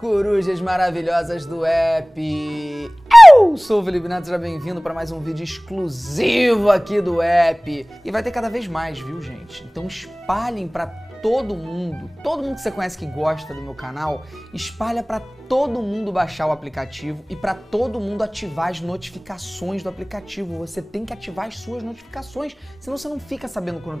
corujas maravilhosas do app. Eu sou o Felipe Neto, seja bem-vindo para mais um vídeo exclusivo aqui do app. E vai ter cada vez mais, viu, gente? Então espalhem para todo mundo, todo mundo que você conhece que gosta do meu canal, espalha para todo mundo baixar o aplicativo e para todo mundo ativar as notificações do aplicativo. Você tem que ativar as suas notificações, senão você não fica sabendo quando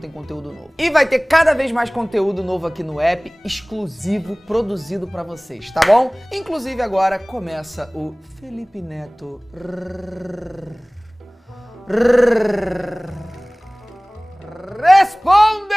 tem conteúdo novo. E vai ter cada vez mais conteúdo novo aqui no app, exclusivo, produzido para vocês, tá bom? Inclusive agora começa o Felipe Neto. Responde!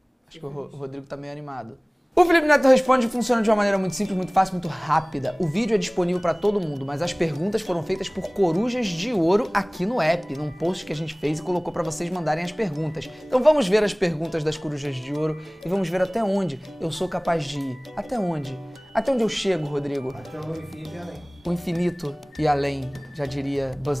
Acho que o Rodrigo tá meio animado. O Felipe Neto Responde funciona de uma maneira muito simples, muito fácil, muito rápida. O vídeo é disponível para todo mundo, mas as perguntas foram feitas por corujas de ouro aqui no app, num post que a gente fez e colocou para vocês mandarem as perguntas. Então vamos ver as perguntas das corujas de ouro e vamos ver até onde eu sou capaz de ir. Até onde? Até onde eu chego, Rodrigo? Até o infinito e além. O infinito e além, já diria Buzz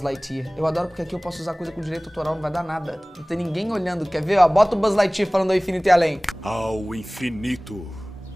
Lightyear. Eu adoro porque aqui eu posso usar coisa com direito autoral, não vai dar nada. Não tem ninguém olhando. Quer ver? Ó, bota o Buzz Lightyear falando ao infinito e além. Ao infinito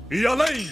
e além!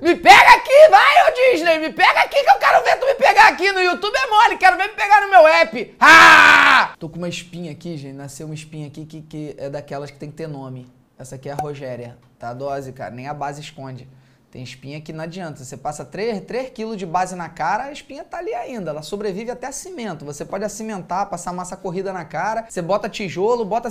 Me pega aqui, vai, ô Disney! Me pega aqui que eu quero ver tu me pegar aqui no YouTube é mole, quero ver me pegar no meu app! Ah! Tô com uma espinha aqui, gente. Nasceu uma espinha aqui que, que é daquelas que tem que ter nome. Essa aqui é a Rogéria, tá? A dose, cara. Nem a base esconde. Tem espinha que não adianta. Você passa 3, 3 quilos de base na cara, a espinha tá ali ainda. Ela sobrevive até cimento. Você pode acimentar, passar massa corrida na cara. Você bota tijolo, bota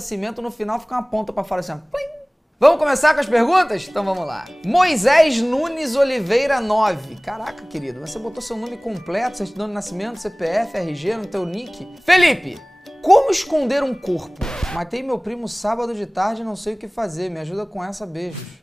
cimento, no final fica uma ponta para fora assim. Plim! Vamos começar com as perguntas? Então vamos lá. Moisés Nunes Oliveira 9. Caraca, querido, você botou seu nome completo, certidão de nascimento, CPF, RG no teu nick. Felipe, como esconder um corpo? Matei meu primo sábado de tarde e não sei o que fazer. Me ajuda com essa, beijos.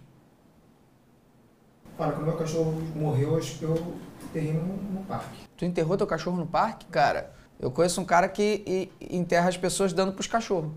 Olha, quando meu cachorro morreu, acho que eu enterrei no, no parque. Tu enterrou teu cachorro no parque? Cara, eu conheço um cara que enterra as pessoas dando pros cachorros.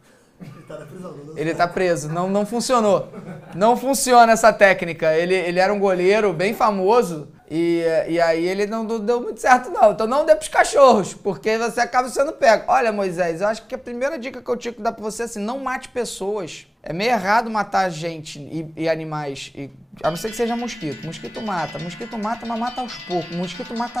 Ele tá na prisão. Ele tá preso. Não, não funcionou. Não funciona essa técnica. Ele, ele era um goleiro bem famoso e, e aí ele não, não deu muito certo, não. Então não dê pros cachorros, porque você acaba sendo pego. Olha, Moisés, eu acho que a primeira dica que eu tinha que dar pra você é assim, não mate pessoas. É meio errado matar gente e, e animais, e, a não ser que seja mosquito. Mosquito mata. Mosquito mata, mas mata aos poucos. Mosquito mata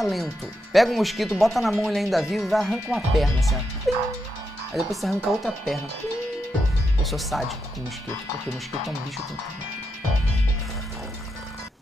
lento. Pega o um mosquito, bota na mão ele ainda vivo e arranca uma perna, assim. Aí depois você arranca outra perna. Eu sou sádico com mosquito, porque mosquito é um bicho que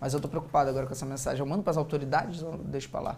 Mas eu tô preocupado agora com essa mensagem. Eu mando para as autoridades ou deixo para lá?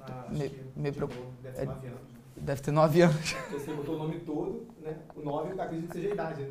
Ah, me, me preocupo. Deve ter nove anos. Deve ter nove anos. Porque você botou o nome todo, né? O nove eu acredito que seja a idade, né?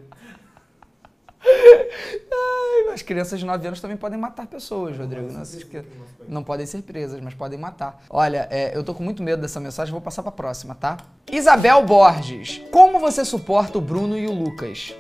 Ai, as crianças de 9 anos também podem matar pessoas, Rodrigo. Não, que... não podem ser presas, mas podem matar. Olha, é, eu tô com muito medo dessa mensagem, vou passar pra próxima, tá? Isabel Borges. Como você suporta o Bruno e o Lucas?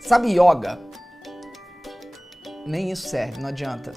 Sabe yoga? Nem isso serve, não adianta.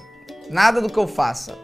Nada do que eu faça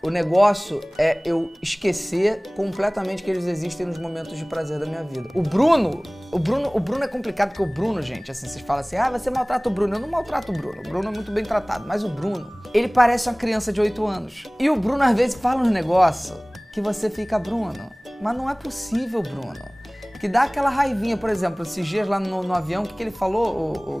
o negócio é eu esquecer completamente que eles existem nos momentos de prazer da minha vida. O Bruno, o Bruno, o Bruno é complicado porque o Bruno, gente, assim, vocês falam assim: "Ah, você maltrata o Bruno". Eu não maltrato o Bruno. O Bruno é muito bem tratado, mas o Bruno, ele parece uma criança de 8 anos. E o Bruno às vezes fala uns negócios que você fica, Bruno, mas não é possível, Bruno que dá aquela raivinha, por exemplo, esses dias lá no, no avião, o que, que ele falou, o, o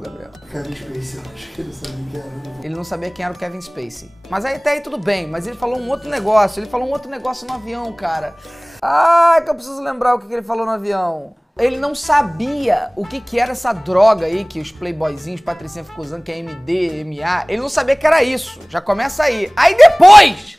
Gabriel? Kevin Spacey, eu acho que ele sabia quem era. Ele não sabia quem era o Kevin Spacey. Mas aí até aí tudo bem, mas ele falou um outro negócio, ele falou um outro negócio no avião, cara. Ah, que eu preciso lembrar o que, que ele falou no avião. Ele não sabia o que, que era essa droga aí que os playboyzinhos, Patricinha ficou usando, que é MD, MA. Ele não sabia que era isso. Já começa aí. Aí depois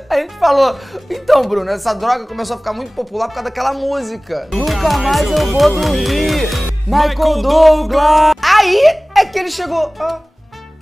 a gente falou, então, Bruno, essa droga começou a ficar muito popular por causa daquela música. Nunca mais eu vou dormir. Michael Douglas. Aí é que ele chegou. Ah,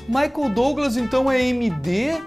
Michael Douglas então é MD?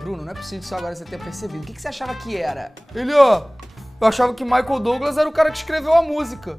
Bruno, não é possível que só agora você tenha percebido. O que, que você achava que era? Ele, ó. Eu achava que Michael Douglas era o cara que escreveu a música.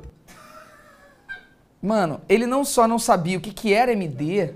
Mano, ele não só não sabia o que, que era MD,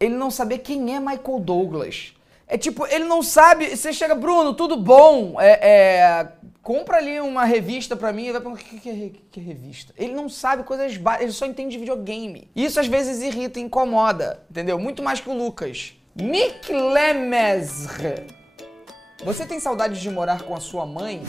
ele não sabia quem é Michael Douglas. É tipo, ele não sabe. Você chega, Bruno, tudo bom? É, é, compra ali uma revista pra mim e vai perguntar: o que, que, que, é revista? Ele não sabe coisas básicas, ele só entende videogame. Isso às vezes irrita incomoda, entendeu? Muito mais que o Lucas. Nick Lemesre. Você tem saudade de morar com a sua mãe?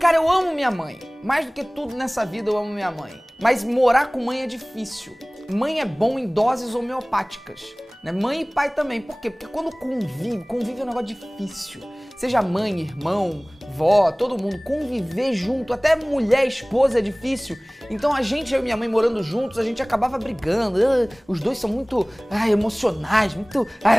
Cara, eu amo minha mãe. Mais do que tudo nessa vida, eu amo minha mãe. Mas morar com mãe é difícil. Mãe é bom em doses homeopáticas. Né? Mãe e pai também. Por quê? Porque quando convive, convive é um negócio difícil. Seja mãe, irmão, vó, todo mundo, conviver junto, até mulher, esposa é difícil. Então a gente, eu e minha mãe morando juntos, a gente acabava brigando. Ah, os dois são muito ah, emocionais, muito. Ah,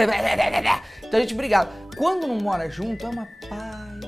então a gente brigava. Quando não mora junto, é uma paz.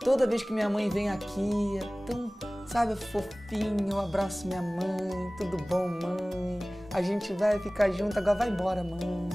Toda vez que minha mãe vem aqui, é tão, sabe, fofinho, eu abraço minha mãe, tudo bom, mãe? A gente vai ficar junto, agora vai embora, mãe.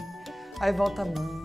Aí volta, mãe.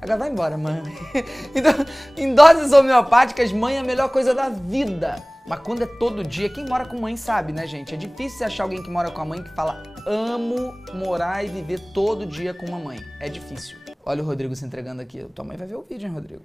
Agora vai embora, mãe. Então, em doses homeopáticas, mãe é a melhor coisa da vida. Mas quando é todo dia, quem mora com mãe sabe, né, gente? É difícil achar alguém que mora com a mãe que fala amo morar e viver todo dia com uma mãe. É difícil. Olha o Rodrigo se entregando aqui. Tua mãe vai ver o vídeo, hein, Rodrigo?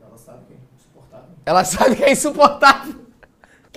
Ela sabe que é insuportável. Ela sabe que é insuportável.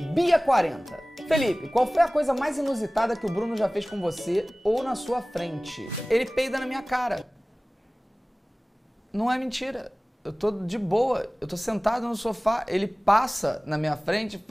Bia 40. Felipe, qual foi a coisa mais inusitada que o Bruno já fez com você ou na sua frente? Ele peida na minha cara. Não é mentira. Eu tô de boa. Eu tô sentado no sofá. Ele passa na minha frente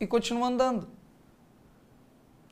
e continua andando.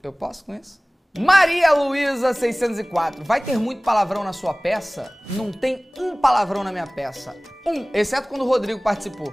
Eu posso com isso? Maria Luísa 604. Vai ter muito palavrão na sua peça? Não tem um palavrão na minha peça. Um, exceto quando o Rodrigo participou.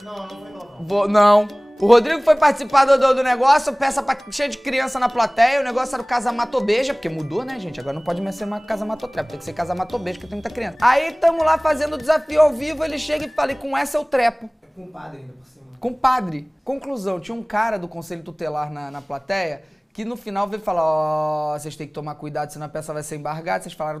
Não, não foi não. Vou- não. O Rodrigo foi participar do, do, do negócio, peça pra, cheia de criança na plateia, o negócio era o Casa Matobeja, porque mudou, né, gente? Agora não pode mais ser mais Casa Matotrepa, tem que ser Casa Matobeja, porque tem muita criança. Aí tamo lá fazendo o desafio ao vivo, ele chega e fala, e com essa eu trepo. É com o padre ainda por cima. Compadre. Conclusão, tinha um cara do conselho tutelar na, na plateia que no final veio falar, ó, vocês têm que tomar cuidado, senão a peça vai ser embargada, vocês falaram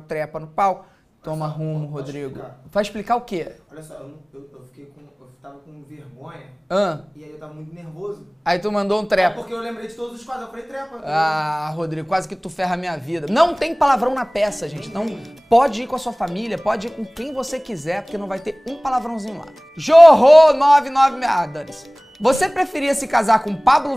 trepa no pau. Toma só, rumo, Rodrigo. explicar? Vai explicar o quê? Olha só, eu, eu, eu fiquei com. Tava com vergonha Hã? e aí eu tava muito nervoso. Aí tu mandou um É trepa. porque eu lembrei de todos os quadros. Eu falei trepa. Ah, Rodrigo, quase que tu ferra a minha vida. Não tem palavrão na peça, gente. Não pode ir com a sua família, pode ir com quem você quiser, porque não vai ter um palavrãozinho lá. Jorro 99. Ah, dane-se. Você preferia se casar com Pablo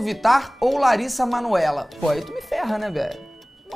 Vittar ou Larissa Manuela? Pô, aí tu me ferra, né, velho?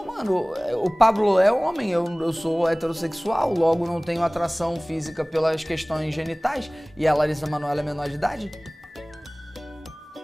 Mano, o Pablo é homem, eu, eu sou heterossexual, logo não tenho atração física pelas questões genitais. E a Larissa Manoela é menor de idade?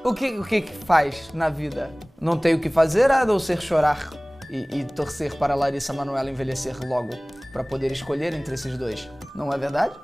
O que, o que que faz na vida? Não tem o que fazer a não ser chorar e, e torcer para a Larissa Manoela envelhecer logo, para poder escolher entre esses dois. Não é verdade?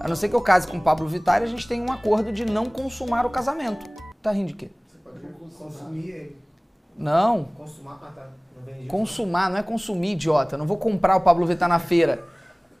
A não ser que eu case com o Pablo Vittar a gente tenha um acordo de não consumar o casamento. Tá rindo de quê? Você pode consumir ele. Não, Consumar, ah tá. Não consumar, não é consumir, idiota. Não vou comprar o Pablo Vittar na feira.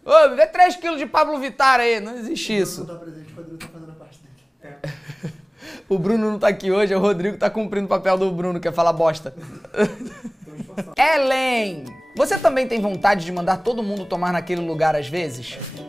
Ô, me vê 3 quilos de Pablo Vittar aí, não existe isso. Não tá presente, o Rodrigo tá fazendo a parte dele. É. O Bruno não tá aqui hoje, é o Rodrigo tá cumprindo o papel do Bruno, que é falar bosta. Esforçando. Ellen! Você também tem vontade de mandar todo mundo tomar naquele lugar às vezes? Gente.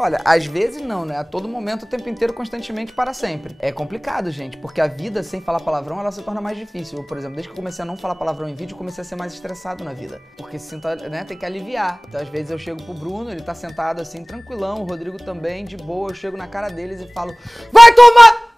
Olha, às vezes não, né? A todo momento, o tempo inteiro, constantemente, para sempre. É complicado, gente, porque a vida sem falar palavrão, ela se torna mais difícil. Eu, por exemplo, desde que eu comecei a não falar palavrão em vídeo, eu comecei a ser mais estressado na vida. Porque sinto, né, tem que aliviar. Então, às vezes eu chego pro Bruno, ele tá sentado assim, tranquilão, o Rodrigo também, de boa, eu chego na cara deles e falo, vai tomar!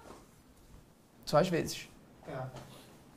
Só às vezes. É.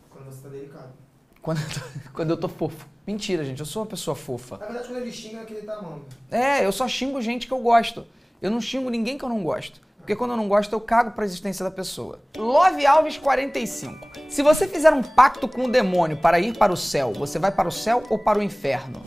Quando você tá delicado. Quando eu, tô, quando eu tô fofo. Mentira, gente, eu sou uma pessoa fofa. Na verdade, quando ele xinga, é que ele tá amando. É, eu só xingo gente que eu gosto. Eu não xingo ninguém que eu não gosto. Porque quando eu não gosto, eu cago pra existência da pessoa. Love Alves 45. Se você fizer um pacto com o demônio para ir para o céu, você vai para o céu ou para o inferno?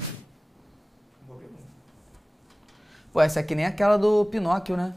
Pô, essa é que nem aquela do Pinóquio, né?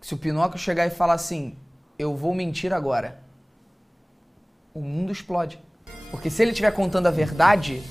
Se o Pinóquio chegar e falar assim, eu vou mentir agora, o mundo explode. Porque se ele estiver contando a verdade,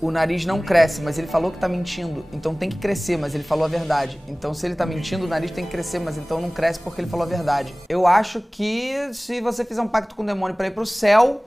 o nariz não cresce, mas ele falou que tá mentindo, então tem que crescer, mas ele falou a verdade. Então se ele tá mentindo, o nariz tem que crescer, mas então não cresce porque ele falou a verdade. Eu acho que se você fizer um pacto com o demônio para ir pro céu,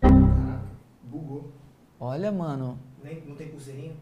Caraca, bugou. olha, mano, Nem, não tem pulseirinha?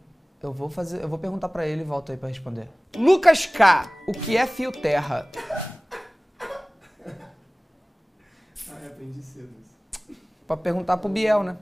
Eu vou fazer, eu vou perguntar pra ele e volto aí pra responder. Lucas K, o que é fio terra? Ah, aprendi cedo isso. Pra perguntar pro Biel, né?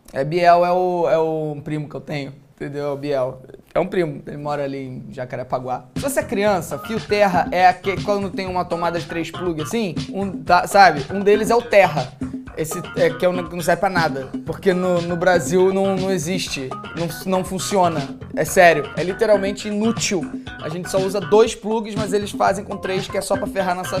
É Biel é o é o primo que eu tenho, entendeu? É o Biel. É um primo, ele mora ali em Jacarepaguá. Se você é criança, fio terra é aquele quando tem uma tomada de três plugs assim, um, tá, sabe? Um deles é o terra. Esse é que é um não serve pra nada. Porque no, no Brasil não, não existe. Não, não funciona. É sério. É literalmente inútil. A gente só usa dois plugs, mas eles fazem com três, que é só pra ferrar nossa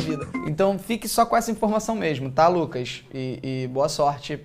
vida. Então fique só com essa informação mesmo, tá, Lucas? E, e boa sorte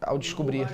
ao descobrir.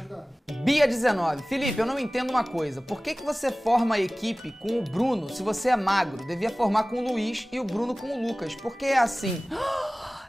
Bia19. Felipe, eu não entendo uma coisa. Por que, que você forma a equipe com o Bruno se você é magro? Devia formar com o Luiz e o Bruno com o Lucas. Por que é assim?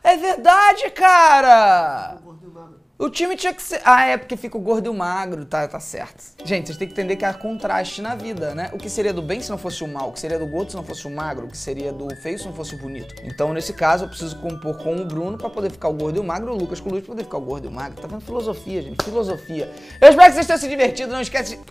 É verdade, cara! O time tinha que ser. Ah, é porque fica o gordo e o magro, tá, tá certo. Gente, vocês têm que entender que há contraste na vida, né? O que seria do bem se não fosse o mal? O que seria do gordo se não fosse o magro? O que seria do feio se não fosse o bonito? Então, nesse caso, eu preciso compor com o Bruno pra poder ficar o gordo e o magro, e o Lucas com o Luiz pra poder ficar o gordo e o magro. Tá vendo? Filosofia, gente. Filosofia. Eu espero que vocês tenham se divertido. Não esquece de.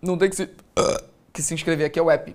Não tem que se. que se inscrever aqui é o app.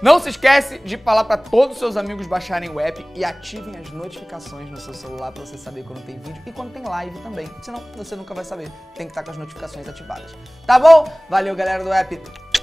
Não se esquece de falar para todos os seus amigos baixarem o app e ativem as notificações no seu celular para você saber quando tem vídeo e quando tem live também. Senão você nunca vai saber. Tem que estar com as notificações ativadas. Tá bom? Valeu, galera do app.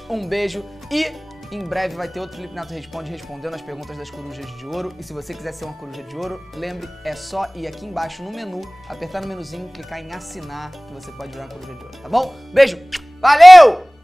Um beijo e em breve vai ter outro Felipe Neto Responde respondendo as perguntas das corujas de ouro. E se você quiser ser uma coruja de ouro, lembre, é só ir aqui embaixo no menu, apertar no menuzinho, clicar em assinar que você pode virar uma coruja de ouro, tá bom? Beijo! Valeu!